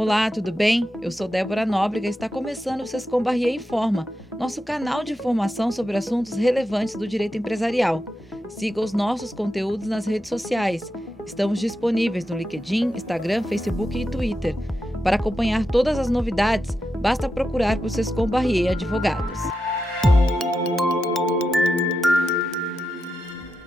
Olá, tudo bem? Eu sou Débora Nóbrega e está começando o Sescom Barrier Informa, nosso canal de informação sobre assuntos relevantes do direito empresarial. Siga os nossos conteúdos nas redes sociais. Estamos disponíveis no LinkedIn, Instagram, Facebook e Twitter. Para acompanhar todas as novidades, basta procurar por Sescom Barrier Advogados.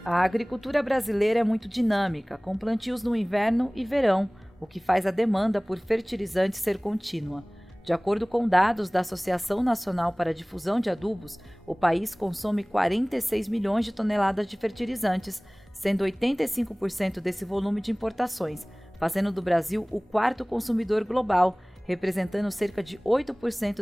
A agricultura brasileira é muito dinâmica, com plantios no inverno e verão, o que faz a demanda por fertilizantes ser contínua. De acordo com dados da Associação Nacional para a Difusão de Adubos, o país consome 46 milhões de toneladas de fertilizantes, sendo 85% desse volume de importações, fazendo do Brasil o quarto consumidor global, representando cerca de 8%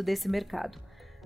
desse mercado.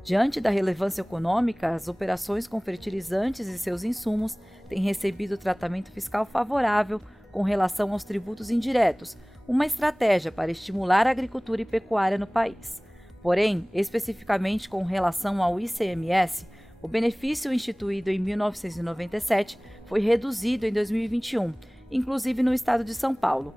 Diante da relevância econômica, as operações com fertilizantes e seus insumos têm recebido tratamento fiscal favorável com relação aos tributos indiretos, uma estratégia para estimular a agricultura e pecuária no país. Porém, especificamente com relação ao ICMS, o benefício instituído em 1997 foi reduzido em 2021, inclusive no estado de São Paulo,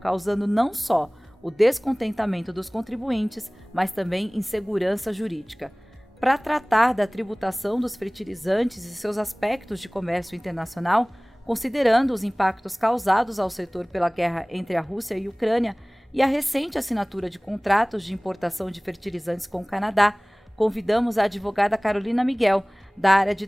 causando não só o descontentamento dos contribuintes, mas também insegurança jurídica para tratar da tributação dos fertilizantes e seus aspectos de comércio internacional, considerando os impactos causados ao setor pela guerra entre a Rússia e a Ucrânia e a recente assinatura de contratos de importação de fertilizantes com o Canadá, convidamos a advogada Carolina Miguel, da área de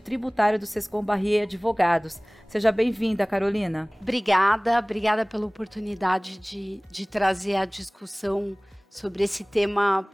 tributário do Sescom Barrier Advogados. Seja bem-vinda, Carolina. Obrigada, obrigada pela oportunidade de, de trazer a discussão sobre esse tema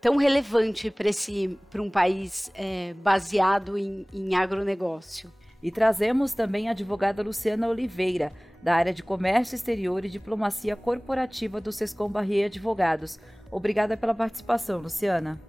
tão relevante para um país é, baseado em, em agronegócio. E trazemos também a advogada Luciana Oliveira, da área de Comércio Exterior e Diplomacia Corporativa do Sescom Barrier Advogados. Obrigada pela participação, Luciana.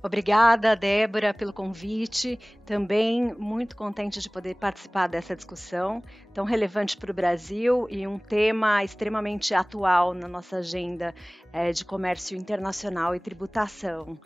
Obrigada, Débora, pelo convite. Também muito contente de poder participar dessa discussão tão relevante para o Brasil e um tema extremamente atual na nossa agenda é, de comércio internacional e tributação.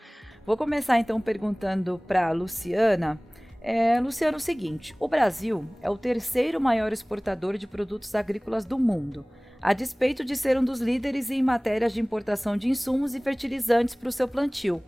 Vou começar então perguntando para a Luciana. É, Luciano, o seguinte: o Brasil é o terceiro maior exportador de produtos agrícolas do mundo, a despeito de ser um dos líderes em matérias de importação de insumos e fertilizantes para o seu plantio.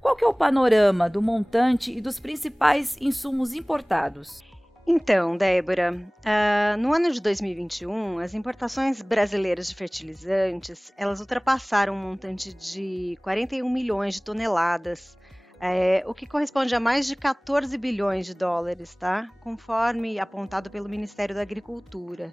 Qual que é o panorama do montante e dos principais insumos importados? Então, Débora, uh, no ano de 2021, as importações brasileiras de fertilizantes, elas ultrapassaram um montante de 41 milhões de toneladas, é, o que corresponde a mais de 14 bilhões de dólares, tá? Conforme apontado pelo Ministério da Agricultura.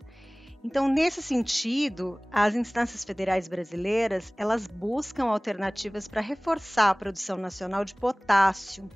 Então, nesse sentido, as instâncias federais brasileiras, elas buscam alternativas para reforçar a produção nacional de potássio.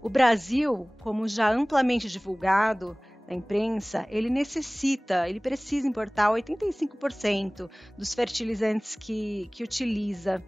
O Brasil, como já amplamente divulgado na imprensa, ele necessita, ele precisa importar 85% dos fertilizantes que, que utiliza.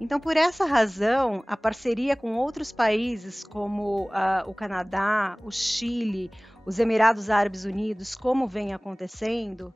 Então, por essa razão, a parceria com outros países como uh, o Canadá, o Chile, os Emirados Árabes Unidos, como vem acontecendo,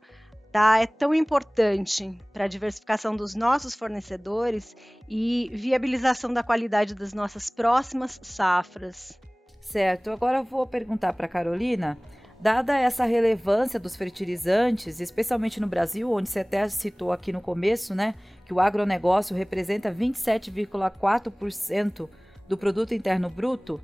tá, é tão importante para a diversificação dos nossos fornecedores e viabilização da qualidade das nossas próximas safras. Certo. Agora eu vou perguntar para Carolina, dada essa relevância dos fertilizantes, especialmente no Brasil, onde você até citou aqui no começo, né, que o agronegócio representa 27,4% do produto interno bruto,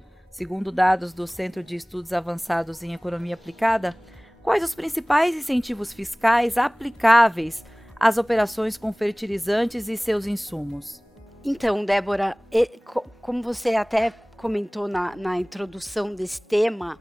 Segundo dados do Centro de Estudos Avançados em Economia Aplicada, quais os principais incentivos fiscais aplicáveis às operações com fertilizantes e seus insumos? Então, Débora, como você até comentou na, na introdução desse tema,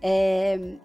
é,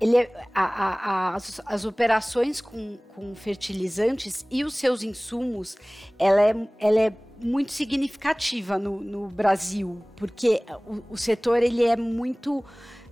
ele, é, a, a, as, as, operações com, com, fertilizantes e os seus insumos, ela é, ela é muito significativa no, no Brasil, porque o, o, setor ele é muito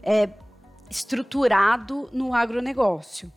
é, estruturado no agronegócio.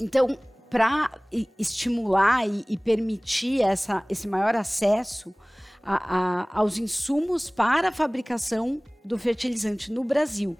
Então, para estimular e, e, permitir essa, esse maior acesso a, aos insumos para a fabricação do fertilizante no Brasil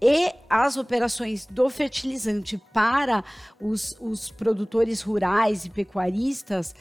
e as operações do fertilizante para os, os produtores rurais e pecuaristas,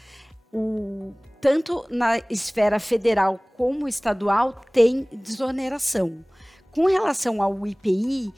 o, tanto na esfera federal como estadual, tem desoneração. Com relação ao IPI,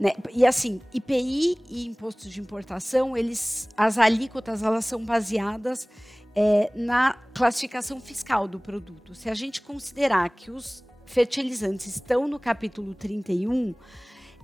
Né? E assim, IPI e imposto de importação, eles, as alíquotas elas são baseadas é, na classificação fiscal do produto. Se a gente considerar que os fertilizantes estão no capítulo 31,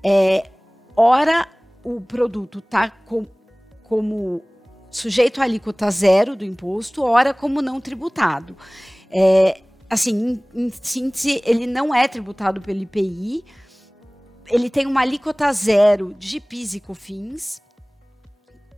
é, ora o produto está com, como sujeito à alíquota zero do imposto, ora como não tributado. É, assim, em, em síntese, ele não é tributado pelo IPI, ele tem uma alíquota zero de PIS e COFINS,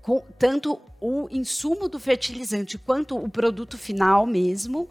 com, tanto o insumo do fertilizante quanto o produto final mesmo.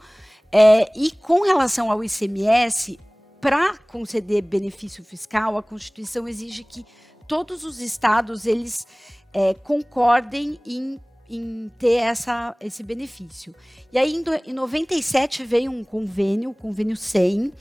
É, e com relação ao ICMS, para conceder benefício fiscal, a Constituição exige que todos os estados eles é, concordem em, em, ter essa, esse benefício. E aí, em, em 97, veio um convênio, o convênio 100,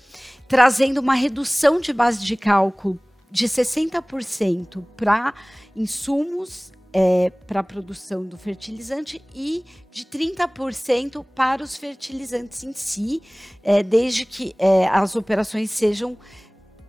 trazendo uma redução de base de cálculo de 60% para insumos é, para a produção do fertilizante e de 30% para os fertilizantes em si, é, desde que é, as operações sejam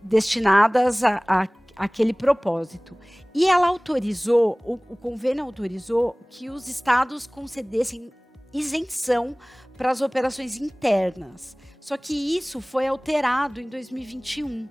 destinadas a, a, aquele propósito. E ela autorizou, o, o convênio autorizou que os estados concedessem isenção para as operações internas. Só que isso foi alterado em 2021.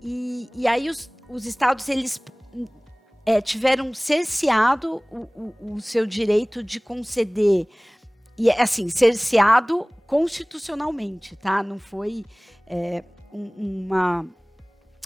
E, e aí os, os estados eles é, tiveram cerceado o, o, o, seu direito de conceder e assim cerceado constitucionalmente, tá? Não foi é, um, uma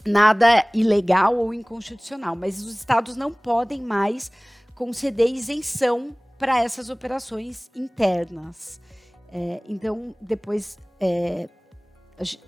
nada ilegal ou inconstitucional, mas os estados não podem mais conceder isenção para essas operações internas. É, então, depois é,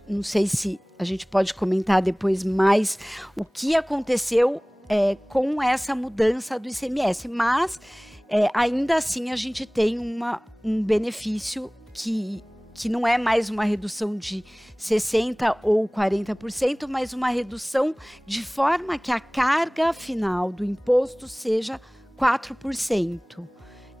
não sei se a gente pode comentar depois mais o que aconteceu é, com essa mudança do ICMS, mas é, ainda assim a gente tem uma, um benefício que, que não é mais uma redução de 60% ou 40%, mas uma redução de forma que a carga final do imposto seja 4%.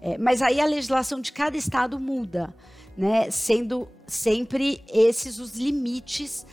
É, mas aí a legislação de cada estado muda né, sendo sempre esses os limites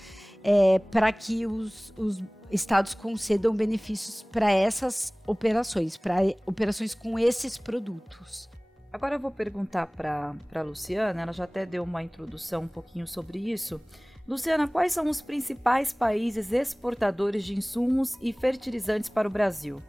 é, para que os, os estados concedam benefícios para essas operações, para operações com esses produtos. Agora eu vou perguntar para a Luciana, ela já até deu uma introdução um pouquinho sobre isso. Luciana, quais são os principais países exportadores de insumos e fertilizantes para o Brasil?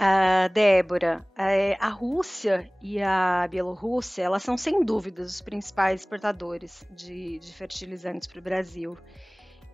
Uh, Débora, uh, a Rússia e a Bielorrússia, elas são sem dúvidas os principais exportadores de, de fertilizantes para o Brasil.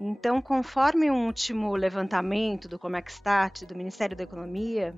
Então, conforme um último levantamento do Comextat, do Ministério da Economia,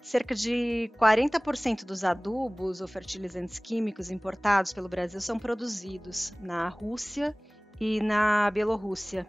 cerca de 40% dos adubos ou fertilizantes químicos importados pelo Brasil são produzidos na Rússia e na Bielorrússia.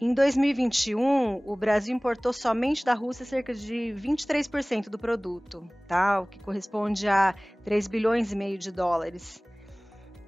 Em 2021, o Brasil importou somente da Rússia cerca de 23% do produto, tá? o que corresponde a 3 bilhões e meio de dólares.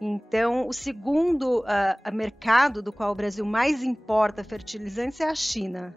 Então, o segundo uh, mercado do qual o Brasil mais importa fertilizantes é a China,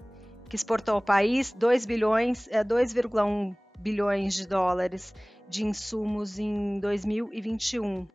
que exportou ao país 2 bilhões, uh, 2,1 bilhões de dólares de insumos em 2021.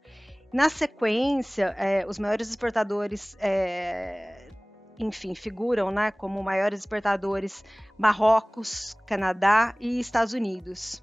Na sequência, eh, os maiores exportadores eh, enfim, figuram né, como maiores exportadores Marrocos, Canadá e Estados Unidos.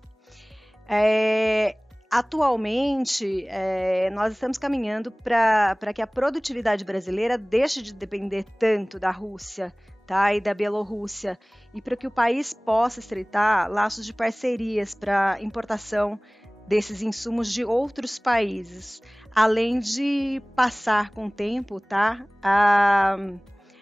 É, atualmente, é, nós estamos caminhando para que a produtividade brasileira deixe de depender tanto da Rússia tá, e da Bielorrússia, e para que o país possa estreitar laços de parcerias para importação desses insumos de outros países, além de passar com o tempo tá, a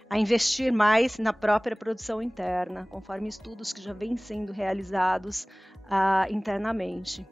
a investir mais na própria produção interna, conforme estudos que já vêm sendo realizados uh, internamente.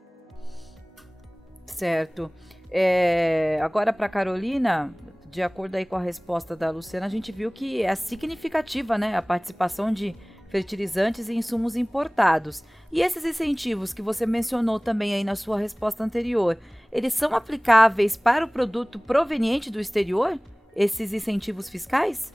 Certo. É, agora para Carolina, de acordo aí com a resposta da Luciana, a gente viu que é significativa, né, a participação de fertilizantes e insumos importados. E esses incentivos que você mencionou também aí na sua resposta anterior, eles são aplicáveis para o produto proveniente do exterior? Esses incentivos fiscais?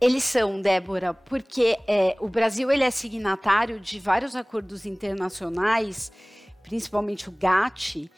Eles são, Débora, porque é, o Brasil ele é signatário de vários acordos internacionais, principalmente o GATT,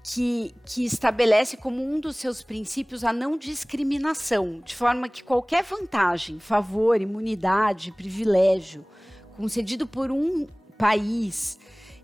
que, que estabelece como um dos seus princípios a não discriminação, de forma que qualquer vantagem, favor, imunidade, privilégio concedido por um país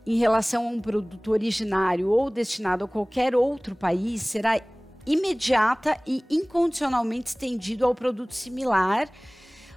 em relação a um produto originário ou destinado a qualquer outro país será imediata e incondicionalmente estendido ao produto similar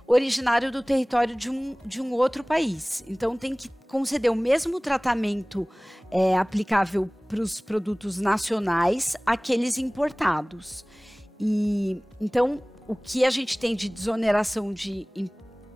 originário do território de um, de um outro país. Então, tem que conceder o mesmo tratamento é, aplicável para os produtos nacionais àqueles importados. E então, o que a gente tem de desoneração de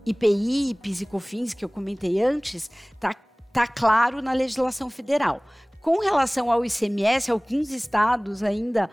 IPI, IPs e COFINS, que eu comentei antes, está tá claro na legislação federal. Com relação ao ICMS, alguns estados ainda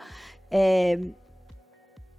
é,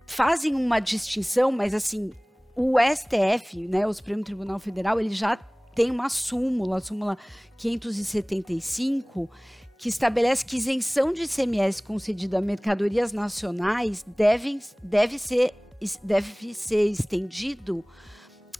fazem uma distinção, mas assim, o STF, né, o Supremo Tribunal Federal, ele já tem uma súmula, a súmula 575, que estabelece que isenção de ICMS concedida a mercadorias nacionais devem, deve, ser, deve ser estendido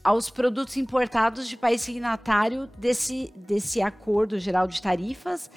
aos produtos importados de país signatário desse, desse acordo geral de tarifas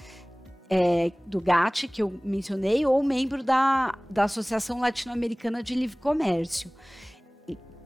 é, do GATT, que eu mencionei, ou membro da, da Associação Latino-Americana de Livre Comércio.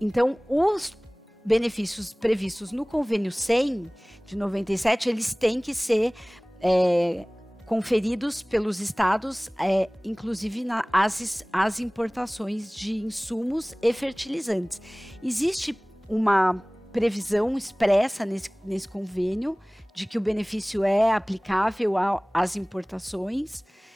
Então, os benefícios previstos no convênio 100 de 97, eles têm que ser é, conferidos pelos estados, é, inclusive na, as, as importações de insumos e fertilizantes. Existe uma previsão expressa nesse, nesse convênio de que o benefício é aplicável às importações.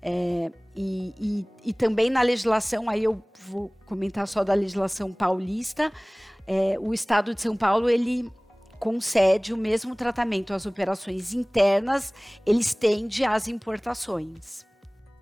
É, e, e, e, também na legislação, aí eu vou comentar só da legislação paulista, é, o Estado de São Paulo ele concede o mesmo tratamento às operações internas, ele estende às importações.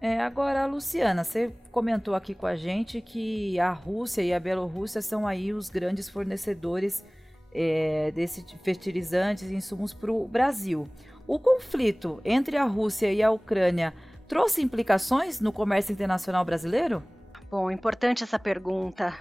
É, agora, Luciana, você comentou aqui com a gente que a Rússia e a Bielorrússia são aí os grandes fornecedores é, desses fertilizantes e insumos para o Brasil. O conflito entre a Rússia e a Ucrânia trouxe implicações no comércio internacional brasileiro? Bom, importante essa pergunta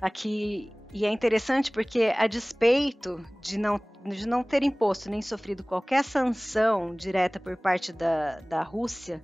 aqui. E é interessante porque, a despeito de não, de não ter imposto nem sofrido qualquer sanção direta por parte da, da Rússia,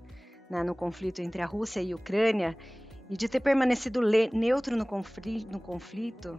né, no conflito entre a Rússia e a Ucrânia, e de ter permanecido neutro no conflito, no conflito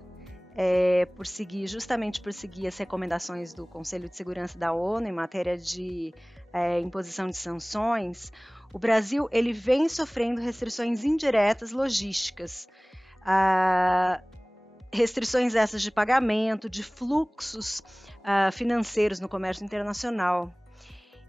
é, por seguir, justamente por seguir as recomendações do Conselho de Segurança da ONU em matéria de é, imposição de sanções, o Brasil ele vem sofrendo restrições indiretas logísticas, ah, restrições essas de pagamento, de fluxos ah, financeiros no comércio internacional.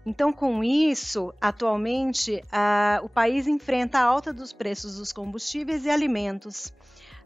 Então, com isso, atualmente, ah, o país enfrenta a alta dos preços dos combustíveis e alimentos,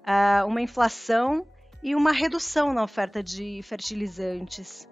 ah, uma inflação e uma redução na oferta de fertilizantes.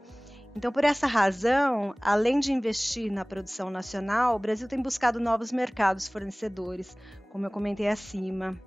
Então, por essa razão, além de investir na produção nacional, o Brasil tem buscado novos mercados fornecedores, como eu comentei acima.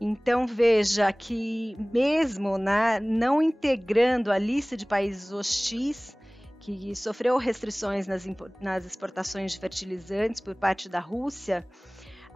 Então, veja que, mesmo né, não integrando a lista de países hostis, que sofreu restrições nas, nas exportações de fertilizantes por parte da Rússia,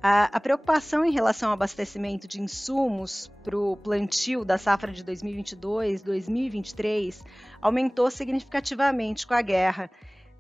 a, a preocupação em relação ao abastecimento de insumos para o plantio da safra de 2022-2023 aumentou significativamente com a guerra,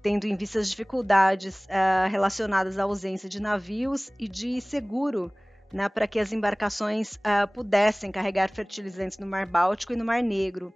tendo em vista as dificuldades uh, relacionadas à ausência de navios e de seguro né, para que as embarcações uh, pudessem carregar fertilizantes no Mar Báltico e no Mar Negro.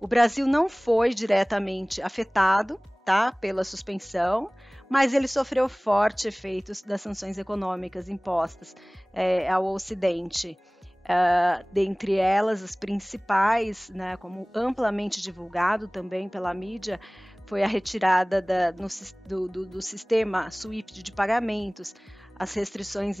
O Brasil não foi diretamente afetado tá, pela suspensão, mas ele sofreu forte efeitos das sanções econômicas impostas é, ao Ocidente. Uh, dentre elas, as principais, né, como amplamente divulgado também pela mídia, foi a retirada da, no, do, do, do, sistema SWIFT de pagamentos, as restrições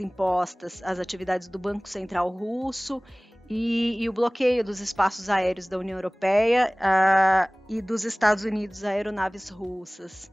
impostas às atividades do Banco Central Russo e, e o bloqueio dos espaços aéreos da União Europeia uh, e dos Estados Unidos a aeronaves russas.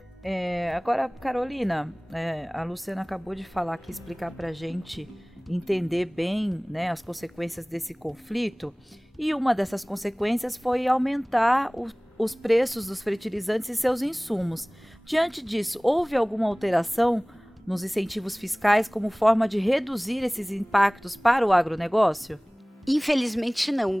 É, agora, Carolina, é, a Luciana acabou de falar aqui, explicar para a gente entender bem né, as consequências desse conflito. E uma dessas consequências foi aumentar o, os preços dos fertilizantes e seus insumos. Diante disso, houve alguma alteração nos incentivos fiscais como forma de reduzir esses impactos para o agronegócio? Infelizmente não,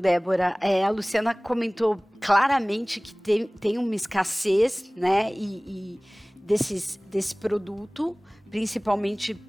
Débora. É, a Luciana comentou claramente que tem, tem uma escassez, né? E, e desses, desse produto, principalmente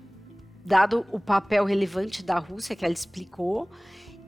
dado o papel relevante da Rússia, que ela explicou,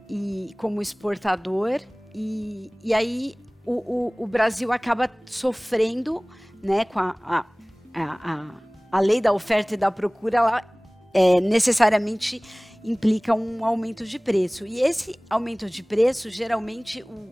e como exportador, e, e aí o, o, o Brasil acaba sofrendo né, com a, a, a, a, lei da oferta e da procura, ela é, necessariamente implica um aumento de preço. E esse aumento de preço, geralmente, o,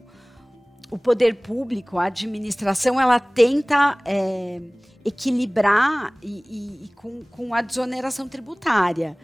o poder público, a administração, ela tenta é, equilibrar e, e, e com, com a desoneração tributária.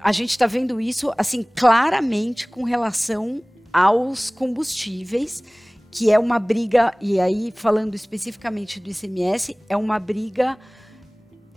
A gente está vendo isso assim claramente com relação aos combustíveis, que é uma briga, e aí falando especificamente do ICMS, é uma briga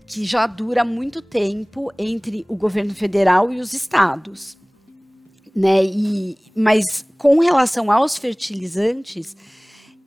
que já dura muito tempo entre o governo federal e os estados. Né? E, mas com relação aos fertilizantes,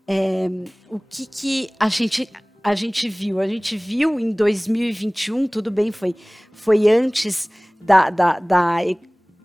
é, o que, que a gente a gente viu? A gente viu em 2021, tudo bem, foi, foi antes da, da, da,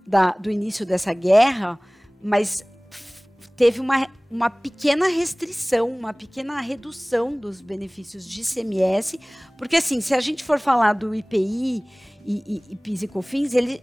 da do início dessa guerra, mas teve uma, uma pequena restrição, uma pequena redução dos benefícios de ICMS, porque assim, se a gente for falar do IPI e, e, e PIS e COFINS, ele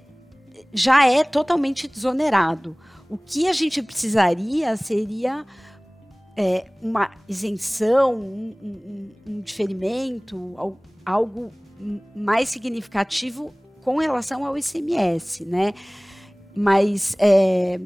já é totalmente desonerado. O que a gente precisaria seria é, uma isenção, um, um, um diferimento, algo mais significativo com relação ao ICMS, né? Mas é,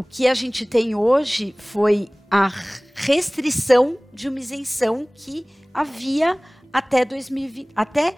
o que a gente tem hoje foi a restrição de uma isenção que havia até 2020, até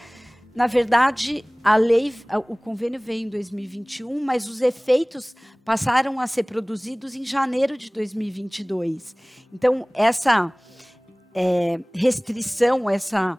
na verdade, a lei, o convênio veio em 2021, mas os efeitos passaram a ser produzidos em janeiro de 2022. Então, essa é, restrição, essa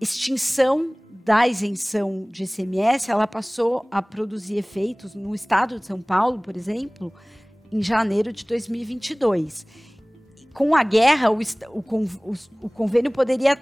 extinção da isenção de ICMS, ela passou a produzir efeitos no estado de São Paulo, por exemplo, em janeiro de 2022. Com a guerra, o, o, o convênio poderia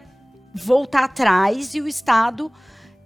voltar atrás e o Estado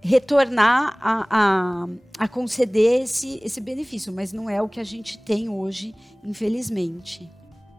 retornar a, a, a, conceder esse, esse benefício, mas não é o que a gente tem hoje, infelizmente.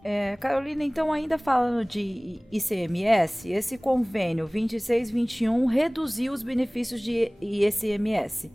É, Carolina, então, ainda falando de ICMS, esse convênio 2621 reduziu os benefícios de ICMS.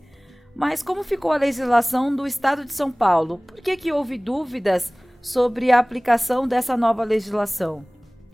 Mas como ficou a legislação do Estado de São Paulo? Por que, que houve dúvidas sobre a aplicação dessa nova legislação?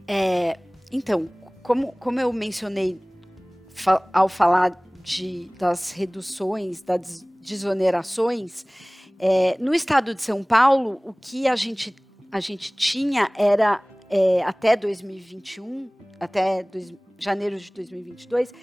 É, então, como, como eu mencionei fa ao falar de, das reduções, das desonerações, é, no estado de São Paulo, o que a gente, a gente tinha era, é, até 2021, até dois, janeiro de 2022,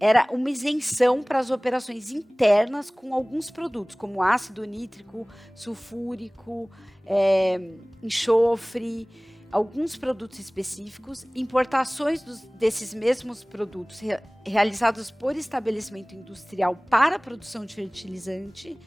era uma isenção para as operações internas com alguns produtos, como ácido nítrico, sulfúrico, é, enxofre, alguns produtos específicos, importações dos, desses mesmos produtos re, realizados por estabelecimento industrial para produção de fertilizante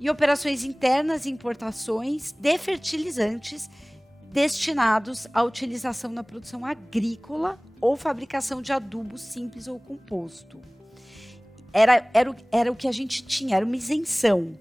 e operações internas e importações de fertilizantes destinados à utilização na produção agrícola ou fabricação de adubo simples ou composto. Era, era, era o que a gente tinha, era uma isenção.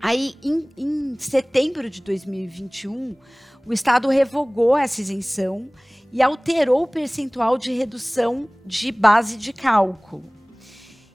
Aí, em, em setembro de 2021, o Estado revogou essa isenção e alterou o percentual de redução de base de cálculo.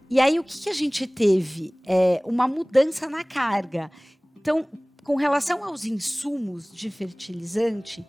E aí o que, que a gente teve? É, uma mudança na carga. Então, com relação aos insumos de fertilizante,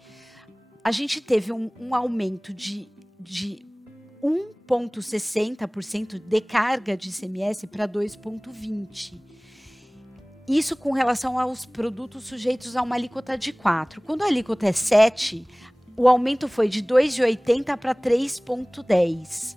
a gente teve um, um aumento de, de 1,60% de carga de ICMS para 2,20%. Isso com relação aos produtos sujeitos a uma alíquota de 4. Quando a alíquota é 7, o aumento foi de 2,80 para 3,10.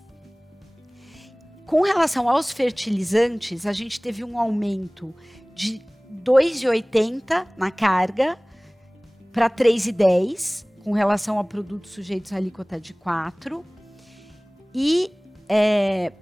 Com relação aos fertilizantes, a gente teve um aumento de 2,80 na carga para 3,10 com relação a produtos sujeitos à alíquota de 4. E é,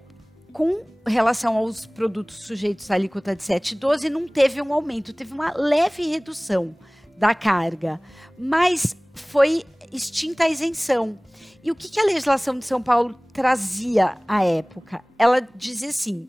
com relação aos produtos sujeitos à alíquota de 7,12, não teve um aumento, teve uma leve redução da carga, mas foi extinta a isenção. E o que, que a legislação de São Paulo trazia à época? Ela dizia assim: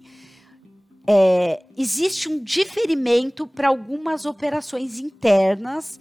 é, existe um diferimento para algumas operações internas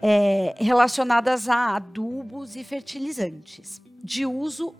é, relacionadas a adubos e fertilizantes, de uso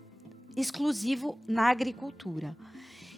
exclusivo na agricultura.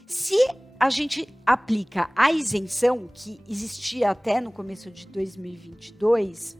Se a gente aplica a isenção, que existia até no começo de 2022,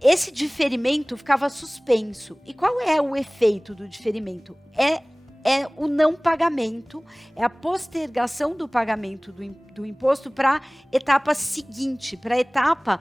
esse diferimento ficava suspenso. E qual é o efeito do diferimento? É, é o não pagamento, é a postergação do pagamento do, do imposto para a etapa seguinte, para a etapa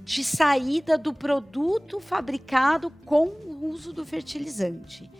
de saída do produto fabricado com o uso do fertilizante.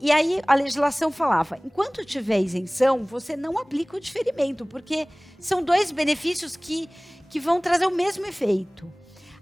E aí a legislação falava: enquanto tiver isenção, você não aplica o diferimento, porque são dois benefícios que, que vão trazer o mesmo efeito.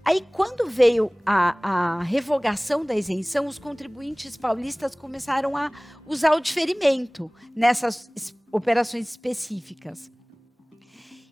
Aí, quando veio a, a revogação da isenção, os contribuintes paulistas começaram a usar o diferimento nessas operações específicas.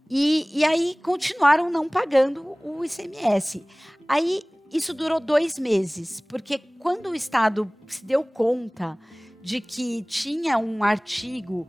E, e aí continuaram não pagando o ICMS. Aí isso durou dois meses, porque quando o Estado se deu conta de que tinha um artigo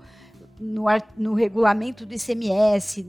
no, no regulamento do ICMS,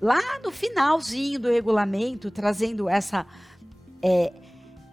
lá no finalzinho do regulamento, trazendo essa é,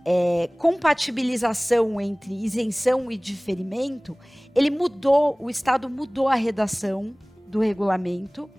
é, compatibilização entre isenção e diferimento, ele mudou, o Estado mudou a redação do regulamento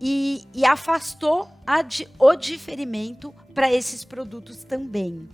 e, e afastou a, o diferimento para esses produtos também.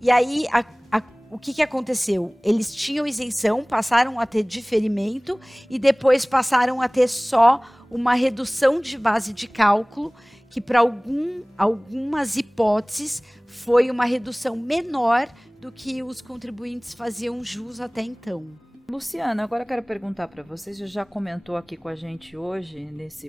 E aí, a, a, o que, que aconteceu? Eles tinham isenção, passaram a ter diferimento e depois passaram a ter só uma redução de base de cálculo, que para algum, algumas hipóteses foi uma redução menor do que os contribuintes faziam jus até então. Luciana, agora eu quero perguntar para vocês, já comentou aqui com a gente hoje nesse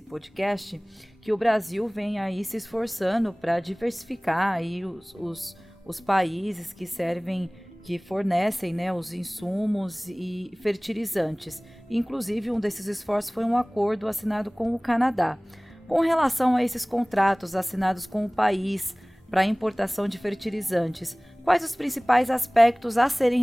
podcast que o Brasil vem aí se esforçando para diversificar aí os, os, os países que servem que fornecem né, os insumos e fertilizantes. Inclusive, um desses esforços foi um acordo assinado com o Canadá. Com relação a esses contratos assinados com o país para importação de fertilizantes, quais os principais aspectos a serem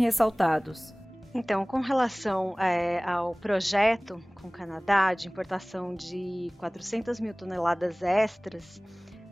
ressaltados? Então, com relação é, ao projeto com o Canadá de importação de 400 mil toneladas extras,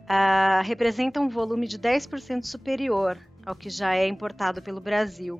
uh, representa um volume de 10% superior ao que já é importado pelo Brasil.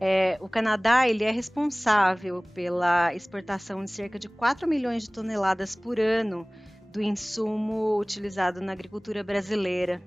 É, o Canadá ele é responsável pela exportação de cerca de 4 milhões de toneladas por ano do insumo utilizado na agricultura brasileira.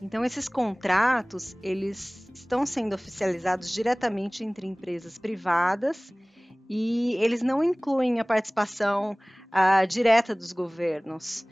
Então esses contratos eles estão sendo oficializados diretamente entre empresas privadas e eles não incluem a participação uh, direta dos governos.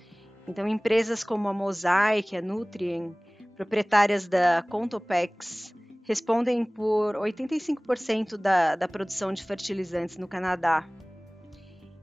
Então empresas como a Mosaic, a Nutrien, proprietárias da Contopex, respondem por 85% da, da produção de fertilizantes no Canadá.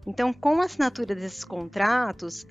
Então, com a assinatura desses contratos, uh,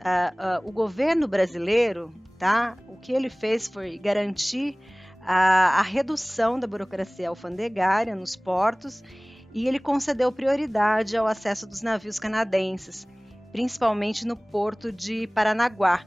uh, o governo brasileiro tá? O que ele fez foi garantir a, a redução da burocracia alfandegária nos portos e ele concedeu prioridade ao acesso dos navios canadenses, principalmente no porto de Paranaguá,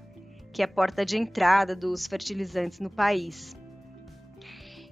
que é a porta de entrada dos fertilizantes no país.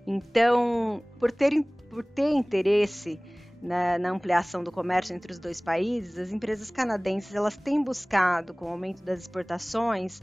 Então, por ter, por ter interesse na, na, ampliação do comércio entre os dois países, as empresas canadenses elas têm buscado, com o aumento das exportações,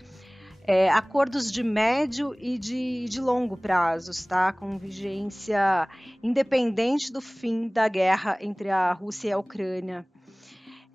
é, acordos de médio e de, de longo prazos, tá? com vigência independente do fim da guerra entre a Rússia e a Ucrânia.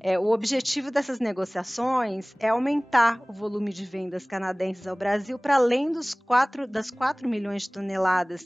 É, o objetivo dessas negociações é aumentar o volume de vendas canadenses ao Brasil para além dos 4, das 4 milhões de toneladas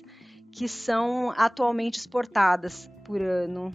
que são atualmente exportadas por ano.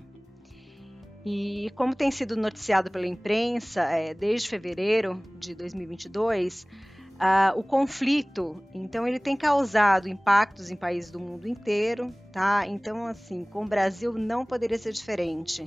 E como tem sido noticiado pela imprensa, é, desde fevereiro de 2022, Uh, o conflito, então, ele tem causado impactos em países do mundo inteiro, tá? Então, assim, com o Brasil não poderia ser diferente,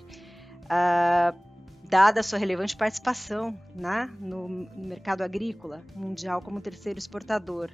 uh, dada a sua relevante participação né, no, mercado agrícola mundial como terceiro exportador.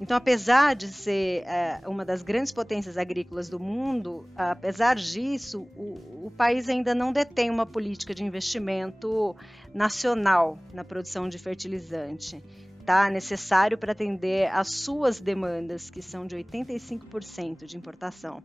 Então, apesar de ser uh, uma das grandes potências agrícolas do mundo, apesar disso, o, o, país ainda não detém uma política de investimento nacional na produção de fertilizante tá? necessário para atender às suas demandas, que são de 85% de importação.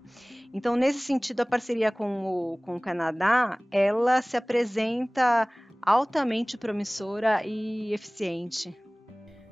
Então, nesse sentido, a parceria com o, com o Canadá, ela se apresenta altamente promissora e eficiente.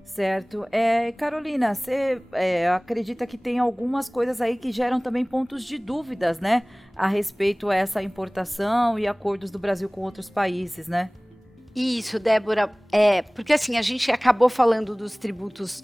Certo. É, Carolina, você é, acredita que tem algumas coisas aí que geram também pontos de dúvidas, né? A respeito a essa importação e acordos do Brasil com outros países, né? Isso, Débora. É, porque assim, a gente acabou falando dos tributos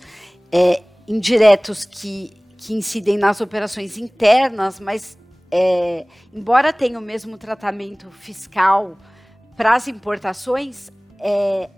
é, indiretos que, que incidem nas operações internas, mas é, embora tenha o mesmo tratamento fiscal para as importações, é,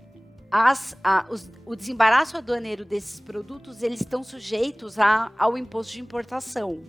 as, a, os, o desembaraço aduaneiro desses produtos eles estão sujeitos a, ao imposto de importação.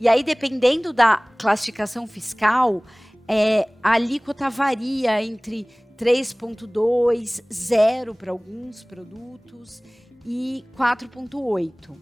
E aí, dependendo da classificação fiscal, é, a alíquota varia entre 3,2, 0 para alguns produtos e 4,8.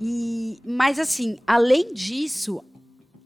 E, mas assim, além disso,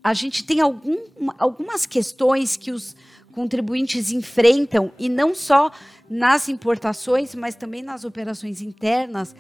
a gente tem algum, algumas questões que os contribuintes enfrentam, e não só nas importações, mas também nas operações internas,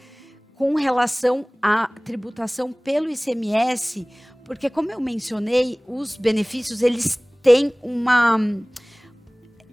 com relação à tributação pelo ICMS, porque, como eu mencionei, os benefícios eles têm uma.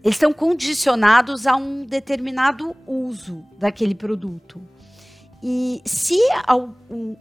Eles estão condicionados a um determinado uso daquele produto. E se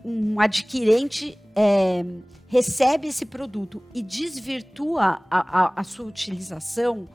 um, adquirente é, recebe esse produto e desvirtua a, a, a sua utilização,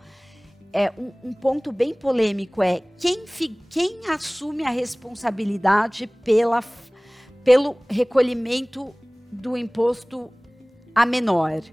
é, um, um, ponto bem polêmico é quem, quem assume a responsabilidade pela, pelo recolhimento do imposto a menor.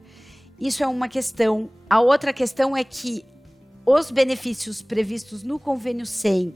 Isso é uma questão. A outra questão é que os benefícios previstos no convênio 100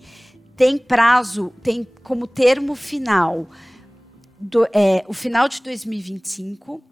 têm prazo, tem como termo final do, é, o final de 2025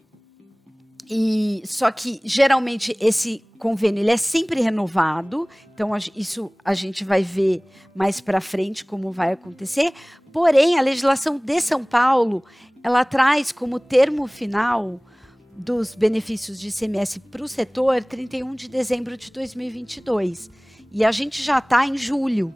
e só que geralmente esse convênio ele é sempre renovado, então isso a gente vai ver mais para frente como vai acontecer. Porém, a legislação de São Paulo ela traz como termo final dos benefícios de ICMS para o setor 31 de dezembro de 2022 e a gente já está em julho,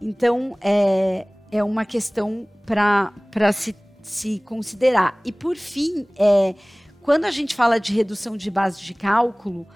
então é, é uma questão para se, se considerar. E por fim, é, quando a gente fala de redução de base de cálculo,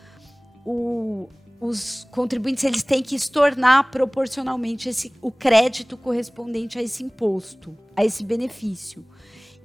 o, os contribuintes eles têm que estornar proporcionalmente esse, o crédito correspondente a esse imposto, a esse benefício.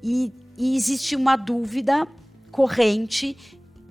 E, e existe uma dúvida corrente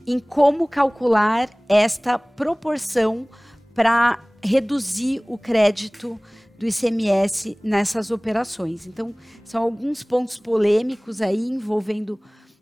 em como calcular esta proporção para reduzir o crédito do ICMS nessas operações. Então, são alguns pontos polêmicos aí envolvendo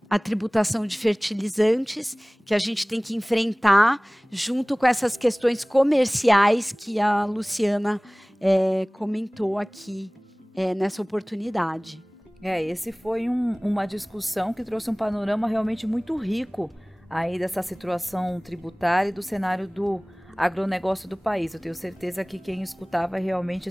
a tributação de fertilizantes, que a gente tem que enfrentar, junto com essas questões comerciais que a Luciana é, comentou aqui é, nessa oportunidade. É, esse foi um, uma discussão que trouxe um panorama realmente muito rico aí dessa situação tributária e do cenário do agronegócio do país. Eu tenho certeza que quem escutar vai realmente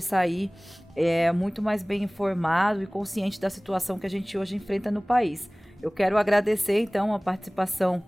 sair é, muito mais bem informado e consciente da situação que a gente hoje enfrenta no país. Eu quero agradecer então a participação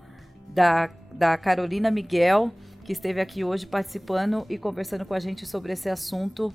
da, da Carolina Miguel, que esteve aqui hoje participando e conversando com a gente sobre esse assunto.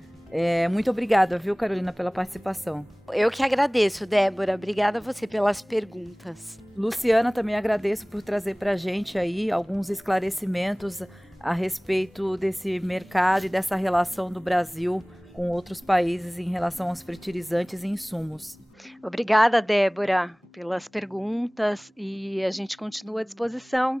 É, muito obrigada, viu, Carolina, pela participação. Eu que agradeço, Débora. Obrigada a você pelas perguntas. Luciana, também agradeço por trazer para a gente aí alguns esclarecimentos a respeito desse mercado e dessa relação do Brasil com outros países em relação aos fertilizantes e insumos. Obrigada, Débora, pelas perguntas e a gente continua à disposição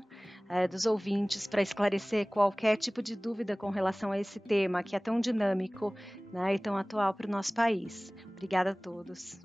é, dos ouvintes para esclarecer qualquer tipo de dúvida com relação a esse tema que é tão dinâmico né, e tão atual para o nosso país. Obrigada a todos.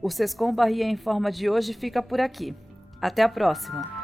O Sescom Bahia em Forma de hoje fica por aqui. Até a próxima!